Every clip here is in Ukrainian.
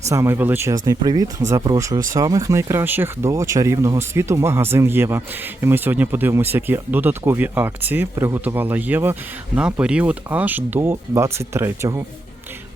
Самий величезний привіт. Запрошую самих найкращих до чарівного світу магазин Єва. І ми сьогодні подивимося, які додаткові акції приготувала Єва на період аж до 23-го,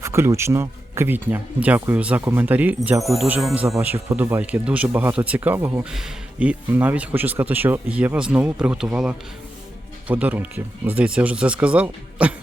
включно квітня. Дякую за коментарі. Дякую дуже вам за ваші вподобайки. Дуже багато цікавого. І навіть хочу сказати, що Єва знову приготувала подарунки. Здається, я вже це сказав.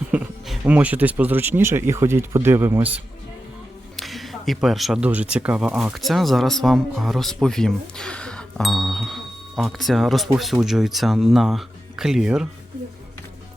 Вмощуйтесь позручніше і ходіть, подивимось. І перша дуже цікава акція. Зараз вам розповім. Акція розповсюджується на Clear.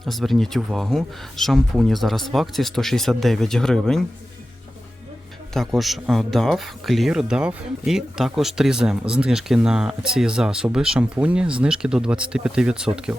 Зверніть увагу. Шампуні зараз в акції 169 гривень. Також а, DAV, Clear, DAV і також Трізем. Знижки на ці засоби, шампуні, знижки до 25%.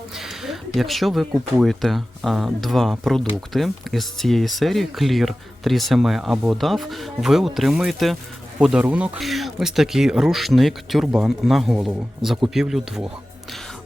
Якщо ви купуєте а, два продукти із цієї серії Clear, Трісеме або DAV, ви отримуєте подарунок ось такий рушник тюрбан на голову за купівлю двох.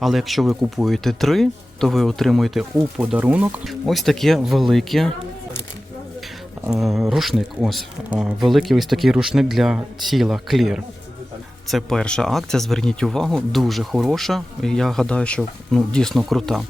Але якщо ви купуєте три, то ви отримуєте у подарунок ось таке велике рушник. Ось великий ось такий рушник для тіла Clear. Це перша акція. Зверніть увагу, дуже хороша. Я гадаю, що ну дійсно крута.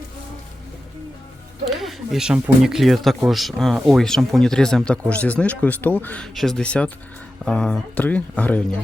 І шампуні Clear також. Ой, шампуні Трізем також зі знижкою 163 гривні.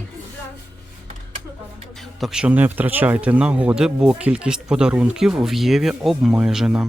Так що не втрачайте нагоди, бо кількість подарунків в Єві обмежена.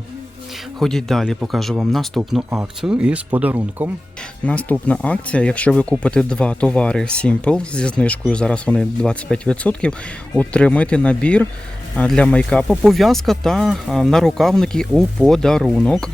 Ходіть далі, покажу вам наступну акцію із подарунком. Наступна акція, якщо ви купите два товари Simple зі знижкою, зараз вони 25%, отримайте набір для мейкапу, пов'язка та нарукавники у подарунок.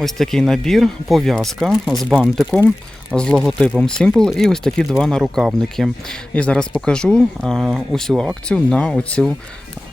Ось такий набір, пов'язка з бантиком, з логотипом Simple і ось такі два нарукавники. І зараз покажу а, усю акцію на оцю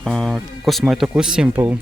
а, косметику Simple.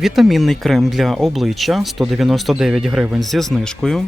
Вітамінний крем для обличчя 199 гривень зі знижкою.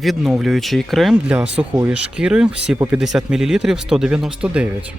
Відновлюючий крем для сухої шкіри, всі по 50 мл 199.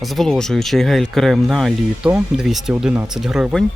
Зволожуючий гель-крем на літо 211 гривень.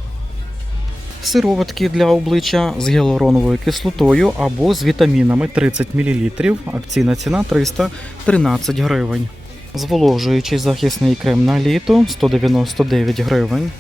Сироватки для обличчя з гіалуроновою кислотою або з вітамінами 30 мл. Акційна ціна 313 гривень. Зволожуючий захисний крем на літо 199 гривень.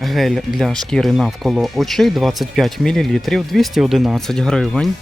Гель для шкіри навколо очей 25 мл 211 гривень.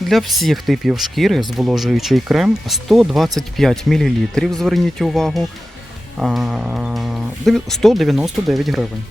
Для всіх типів шкіри зволожуючий крем 125 мл. Зверніть увагу. 199 гривень.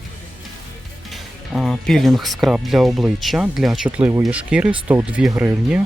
Пілінг скраб для обличчя для чутливої шкіри 102 гривні.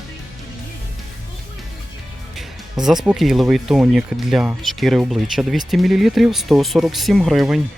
Заспокійливий тонік для шкіри обличчя 200 мл 147 гривень.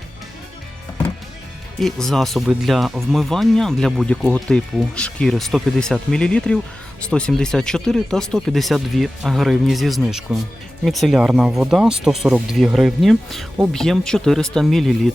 І засоби для вмивання для будь-якого типу шкіри 150 мл 174 та 152 гривні зі знижкою. Міцелярна вода 142 гривні, об'єм 400 мл.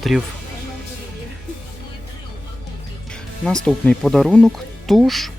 Наступний подарунок туш.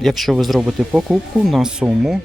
Якщо ви зробите покупку на суму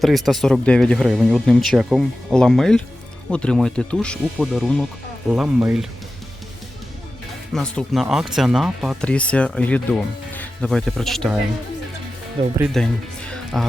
349 гривень одним чеком ламель, отримуєте туш у подарунок ламель. Наступна акція на Патрісія Лідо. Давайте прочитаємо. Добрий день.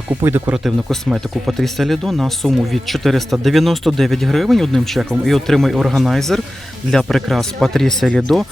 Купуй декоративну косметику Патрісія Лідо на суму від 499 гривень одним чеком і отримай органайзер для прикрас Патрісія Лідо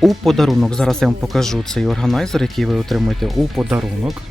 у подарунок. Зараз я вам покажу цей органайзер, який ви отримаєте у подарунок.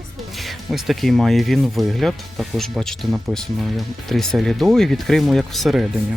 Ось такий має він вигляд. Також бачите, написано Патрісія Лідо і відкриємо як всередині.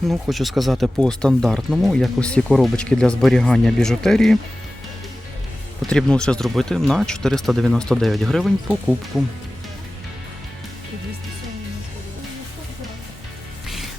Ну, хочу сказати по стандартному, як усі коробочки для зберігання біжутерії. Потрібно лише зробити на 499 гривень покупку.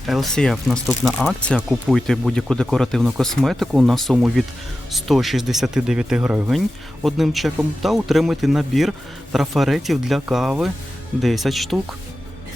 LCF наступна акція. Купуйте будь-яку декоративну косметику на суму від 169 гривень одним чеком та отримуйте набір трафаретів для кави 10 штук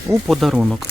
у подарунок.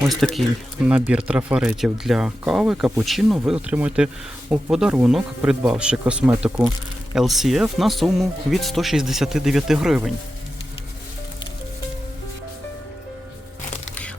Ось такий набір трафаретів для кави, капучино ви отримаєте у подарунок, придбавши косметику LCF на суму від 169 гривень.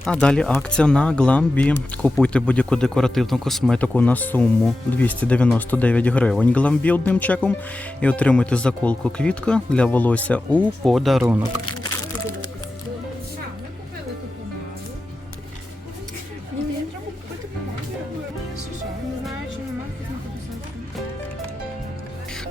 А далі акція на Glambi. Купуйте будь-яку декоративну косметику на суму 299 гривень Glambi одним чеком і отримуйте заколку квітка для волосся у подарунок.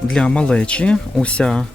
Для малечі уся,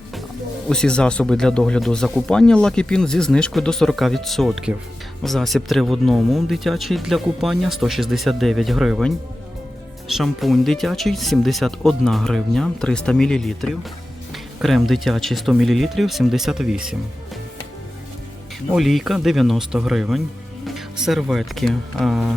усі засоби для догляду за купання Лакіпін зі знижкою до 40%. Засіб 3 в одному дитячий для купання 169 гривень. Шампунь дитячий 71 гривня 300 мл. Крем дитячий 100 мл 78. Олійка 90 гривень. Серветки а,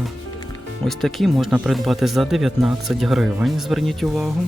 ось такі можна придбати за 19 гривень. Зверніть увагу.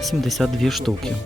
72 штуки.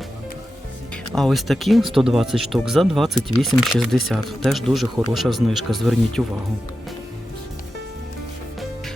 А ось такі 120 штук за 28,60. Теж дуже хороша знижка, зверніть увагу.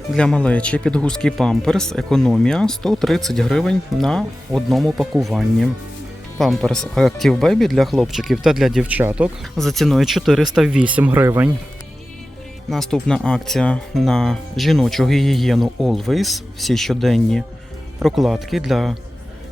Для малечі підгузки Памперс економія 130 гривень на одному пакуванні. Памперс Active Baby для хлопчиків та для дівчаток за ціною 408 гривень. Наступна акція на жіночу гігієну Always. Всі щоденні прокладки для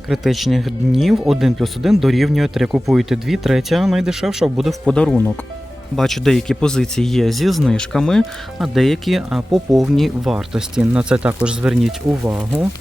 критичних днів 1 плюс 1 дорівнює 3. Купуєте 2, третя найдешевша буде в подарунок. Бачу, деякі позиції є зі знижками, а деякі по повній вартості. На це також зверніть увагу.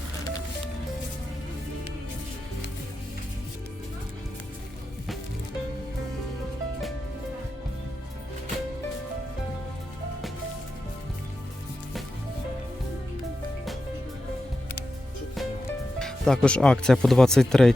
Також акція по 23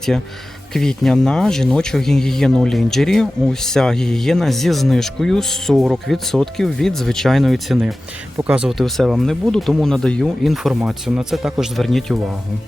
квітня на жіночу гігієну лінджері. Уся гігієна зі знижкою 40% від звичайної ціни. Показувати все вам не буду, тому надаю інформацію. На це також зверніть увагу.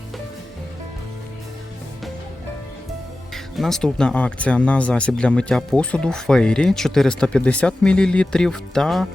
Наступна акція на засіб для миття посуду Фейрі 450 мл та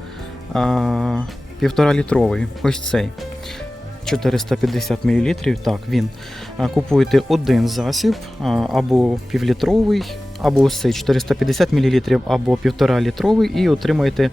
а, 1,5 літровий. Ось цей. 450 мл. Так, він. Купуєте один засіб або півлітровий, або ось цей 450 мл, або 1,5 літровий, і отримаєте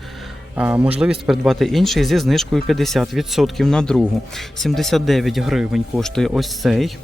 можливість придбати інший зі знижкою 50% на другу. 79 гривень коштує ось цей.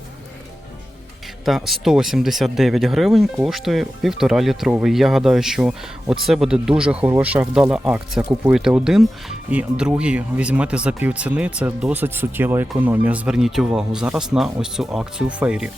Та 179 гривень коштує 1,5 літровий. Я гадаю, що оце буде дуже хороша вдала акція. Купуєте один і другий візьмете за пів ціни. Це досить суттєва економія. Зверніть увагу зараз на ось цю акцію Фейрі.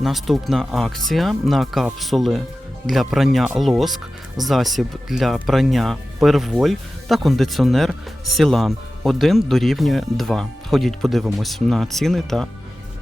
Наступна акція на капсули для прання лоск, засіб для прання перволь та кондиціонер Сілан. 1 дорівнює 2. Ходіть, подивимось на ціни та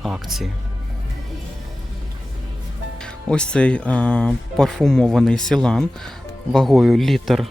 акції. Ось цей е, парфумований сілан вагою літр.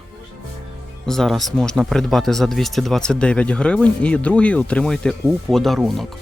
Зараз можна придбати за 229 гривень, і другий отримуєте у подарунок.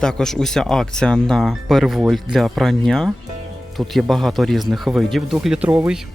Також уся акція на перволь для прання. Тут є багато різних видів двохлітровий.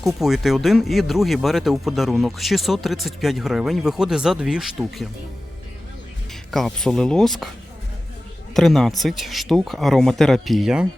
Купуєте один і другий берете у подарунок. 635 гривень, виходить за дві штуки. Капсули лоск 13 штук ароматерапія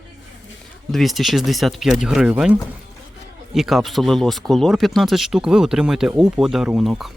265 гривень. І капсули Lost Color 15 штук ви отримаєте у подарунок.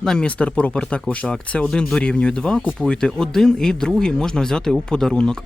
На містер Пропер також акція. Один дорівнює 2. Купуєте один і другий можна взяти у подарунок.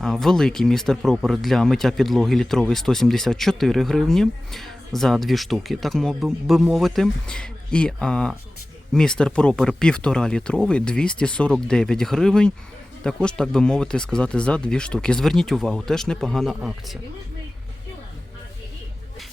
Великий містер Пропер для миття підлоги літровий 174 гривні за дві штуки, так би мовити. І а, Містер Пропер 1,5 літровий 249 гривень. Також, так би мовити, сказати, за дві штуки. Зверніть увагу, теж непогана акція.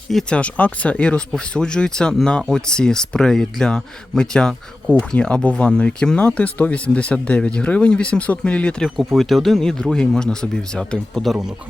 І ця ж акція і розповсюджується на оці спреї для миття кухні або ванної кімнати 189 гривень 800 мл. Купуєте один і другий можна собі взяти подарунок.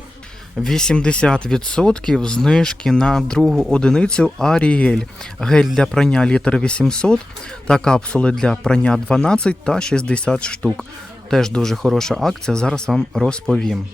80% знижки на другу одиницю Аріель. Гель для прання літр 800 та капсули для прання 12 та 60 штук. Теж дуже хороша акція, зараз вам розповім.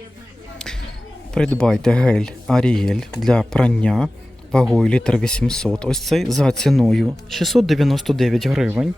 Придбайте гель Аріель для прання вагою літр 800. Ось цей за ціною 699 гривень.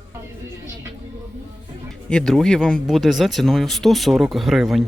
І другий вам буде за ціною 140 гривень.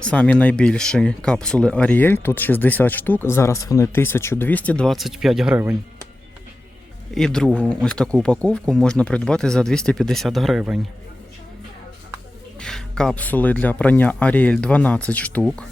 Самі найбільші капсули Ariel, тут 60 штук, зараз вони 1225 гривень. І другу ось таку упаковку можна придбати за 250 гривень. Капсули для прання Ariel 12 штук.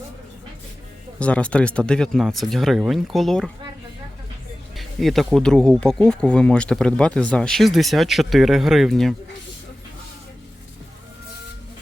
Зараз 319 гривень колор. І таку другу упаковку ви можете придбати за 64 гривні.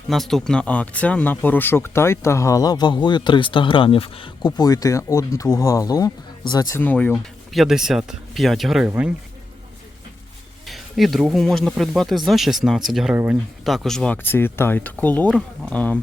Наступна акція на порошок Тай та Гала вагою 300 грамів. Купуєте одну галу за ціною 55 гривень. І другу можна придбати за 16 гривень. Також в акції Tide Color.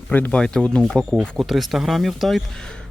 Придбайте одну упаковку 300 грамів Tide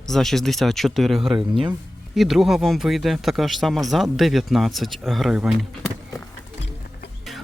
за 64 гривні. І друга вам вийде така ж сама за 19 гривень.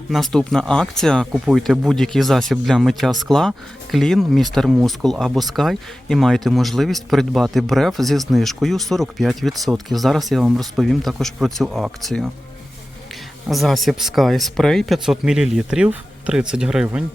Наступна акція: купуйте будь-який засіб для миття скла, клін, містер Мускул або Sky і маєте можливість придбати бреф зі знижкою 45%. Зараз я вам розповім також про цю акцію. Засіб Sky спрей 500 мл 30 гривень.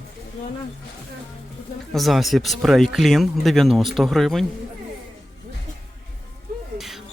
Засіб спрей Клін 90 гривень.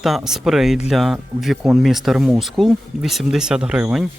Та спрей для вікон містер Мускул 80 гривень.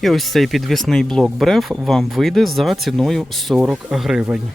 І ось цей підвісний блок бреф вам вийде за ціною 40 гривень.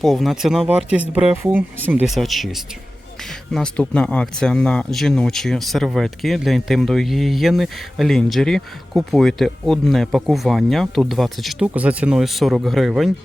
Повна ціна вартість брефу 76. Наступна акція на жіночі серветки для інтимної гігієни лінджері. Купуєте одне пакування, тут 20 штук за ціною 40 гривень.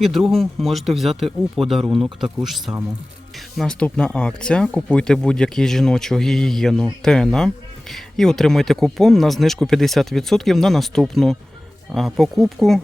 І другу можете взяти у подарунок таку ж саму. Наступна акція: купуйте будь-яку жіночу гігієну Тена і отримайте купон на знижку 50% на наступну покупку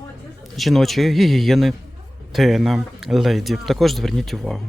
жіночої гігієни Тена Леді. Також зверніть увагу.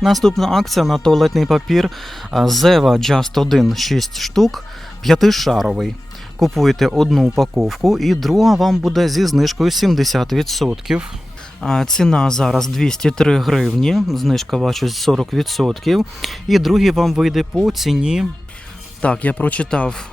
Наступна акція на туалетний папір а, Zeva Just 1 6 штук, п'ятишаровий. Купуєте одну упаковку, і друга вам буде зі знижкою 70%. А Ціна зараз 203 гривні, знижка бачу 40%. І другий вам вийде по ціні. Так, я прочитав,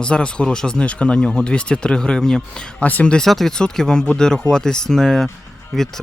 зараз хороша знижка на нього 203 гривні. А 70% вам буде рахуватись не від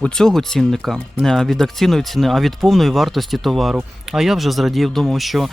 у цього цінника, не від акційної ціни, а від повної вартості товару. А я вже зрадів, думав, що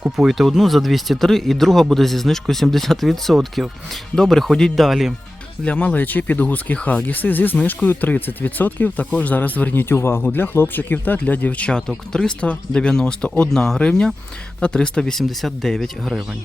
купуєте одну за 203 і друга буде зі знижкою 70%. Добре, ходіть далі. Для малечі підгузки Хагіси зі знижкою 30%. Також зараз зверніть увагу для хлопчиків та для дівчаток 391 гривня та 389 гривень.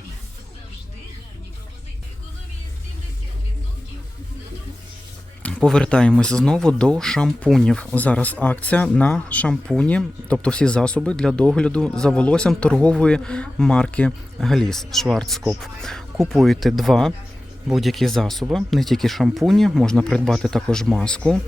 Повертаємось знову до шампунів. Зараз акція на шампуні, тобто всі засоби для догляду за волоссям торгової марки Гліс Шварцкоп. Купуєте два будь-які засоби, не тільки шампуні, можна придбати також маску,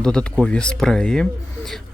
додаткові спреї.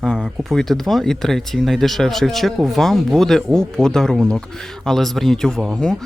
А, Купуєте два і третій, найдешевший в чеку, вам буде у подарунок. Але зверніть увагу,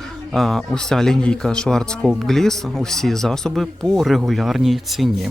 уся лінійка Schwarzkopf Gliss, усі засоби по регулярній ціні.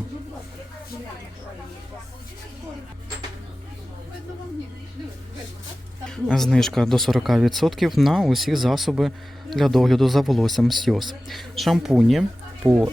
Знижка до 40% на усі засоби для догляду за волоссям Сйоз. Шампуні по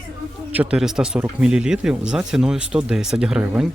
440 мл за ціною 110 гривень.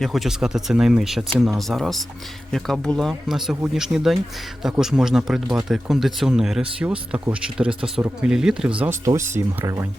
Я хочу сказати, це найнижча ціна зараз, яка була на сьогоднішній день. Також можна придбати кондиціонери Сйоз, також 440 мл за 107 гривень.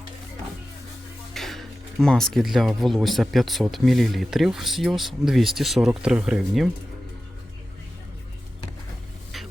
Маски для волосся 500 мл Сйоз 243 гривні.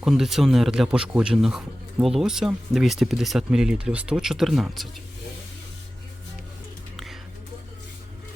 Кондиціонер для пошкоджених волосся 250 мл 114.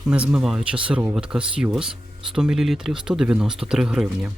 Незмиваюча сироватка Сйоз 100 мл 193 гривні.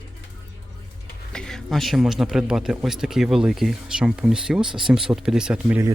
А ще можна придбати ось такий великий шампунь Сйоз 750 мл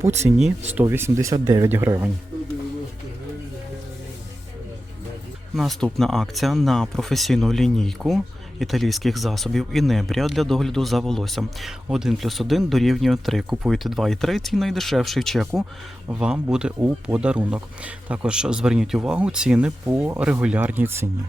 по ціні 189 гривень. Наступна акція на професійну лінійку італійських засобів і небрія для догляду за волоссям. 1 плюс 1 дорівнює 3. Купуйте 2 і 3, найдешевший чеку вам буде у подарунок. Також зверніть увагу ціни по регулярній ціні.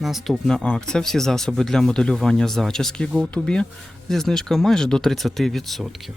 Наступна акція. Всі засоби для моделювання зачіски GoToBe зі знижкою майже до 30%.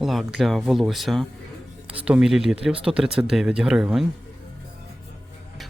Лак для волосся 100 мл 139 гривень.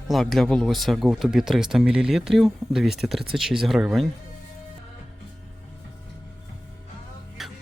Лак для волосся GoToBe 300 мл 236 гривень.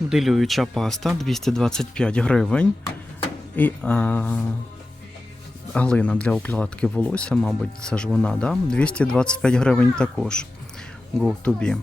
Моделююча паста 225 гривень. І а, глина для укладки волосся, мабуть, це ж вона, да? 225 гривень також. Go to be.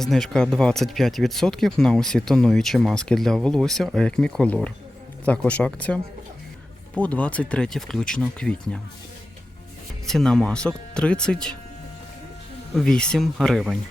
Знижка 25% на усі тонуючі маски для волосся Acme Color. Також акція по 23 включно квітня. Ціна масок 38 гривень.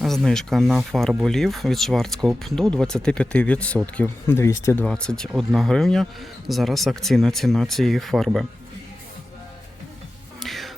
Знижка на фарбу лів від Шварцкоп до 25%. 221 гривня. Зараз акційна ціна цієї фарби.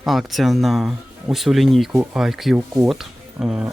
Акція на усю лінійку IQ Code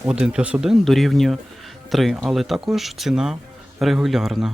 1 плюс 1 дорівнює 3, але також ціна регулярна.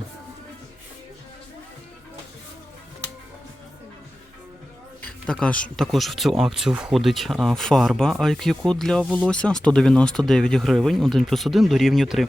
Також, також в цю акцію входить фарба IQ Code для волосся 199 гривень, 1 плюс 1 дорівнює 3.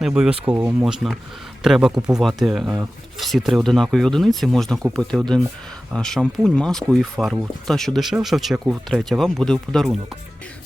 Не обов'язково можна, треба купувати е, всі три одинакові одиниці, можна купити один шампунь, маску і фарбу. Та, що дешевша в чеку третя, вам буде в подарунок.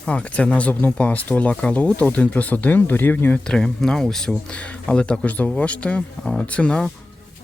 Акція на зубну пасту Calotte 1 плюс 1 дорівнює 3 на усю. Але також зауважте, ціна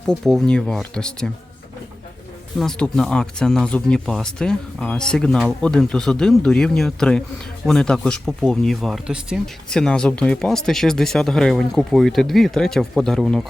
по повній вартості. Наступна акція на зубні пасти. Сигнал 1 плюс 1 дорівнює 3. Вони також по повній вартості. Ціна зубної пасти 60 гривень. Купуєте 2, третя в подарунок.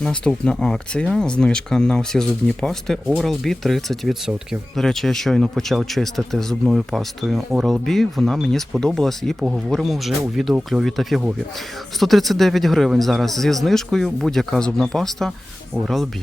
Наступна акція. Знижка на всі зубні пасти Oral-B 30%. До речі, я щойно почав чистити зубною пастою Oral-B. Вона мені сподобалась і поговоримо вже у відео кльові та фігові. 139 гривень зараз зі знижкою будь-яка зубна паста Oral-B.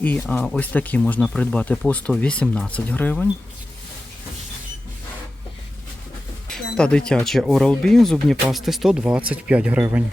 І а, ось такі можна придбати по 118 гривень. Та дитячі Oral-B зубні пасти 125 гривень.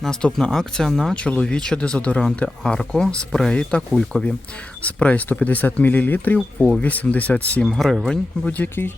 Наступна акція на чоловічі дезодоранти Арко, спреї та кулькові. Спрей 150 мл по 87 гривень будь-який.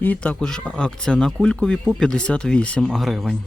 І також акція на кулькові по 58 гривень.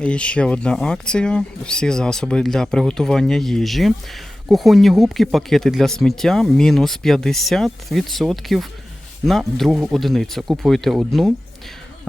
І ще одна акція. Всі засоби для приготування їжі. Кухонні губки, пакети для сміття, мінус 50% на другу одиницю. Купуєте одну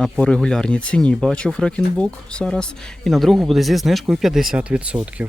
а по регулярній ціні, бачу фрекінбок зараз. І на другу буде зі знижкою 50%.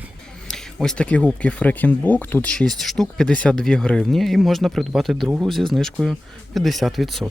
Ось такі губки Фрекінбок, тут 6 штук, 52 гривні, і можна придбати другу зі знижкою 50%.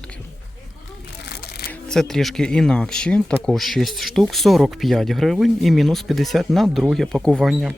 Це трішки інакші, також 6 штук, 45 гривень і мінус 50 на друге пакування.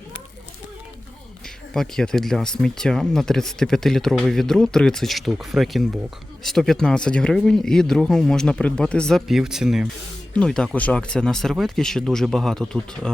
Пакети для сміття на 35-літрове відро 30 штук, фрекінбок. 115 гривень і другу можна придбати за пів ціни. Ну і також акція на серветки, ще дуже багато тут е,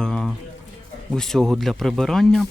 усього для прибирання.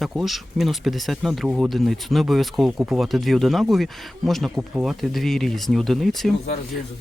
Також мінус 50 на другу одиницю. Не обов'язково купувати дві одинакові, можна купувати дві різні одиниці.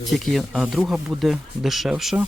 Тільки а друга буде дешевша.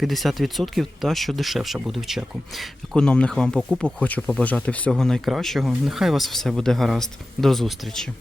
50% та що дешевша буде в чеку. Економних вам покупок хочу побажати всього найкращого. Нехай у вас все буде гаразд. До зустрічі!